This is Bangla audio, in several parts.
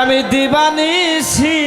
আমি দিবানিছি,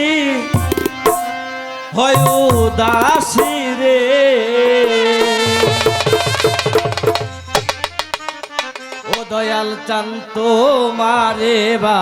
হয় দাসি রে। ও দয়াল চান্ত মারে বা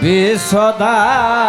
বিশদায়।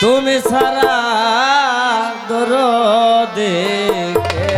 তুমি সারা দর দেখে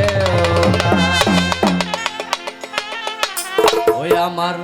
ওই আমার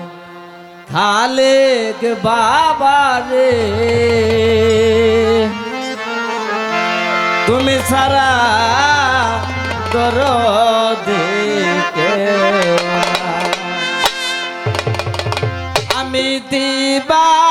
খালেক বাবা রে। তুমি সারা দর আমি দিবা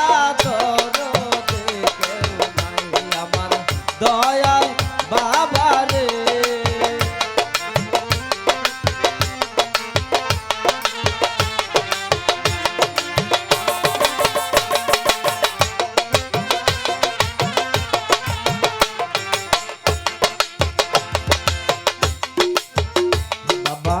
बाबा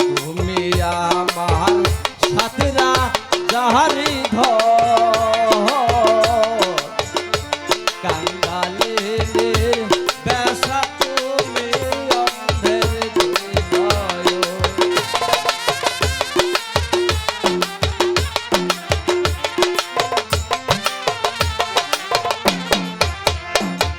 तुम या छतरा जहर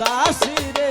দাসী রে।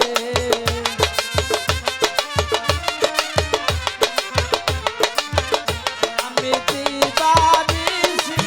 আমি দিবাদিসি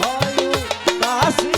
হয়ু দাসী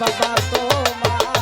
বাবা তোমারে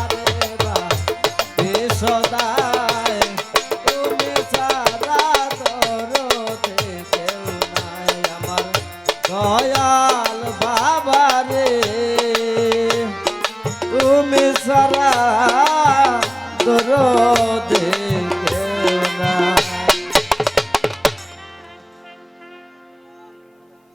সারা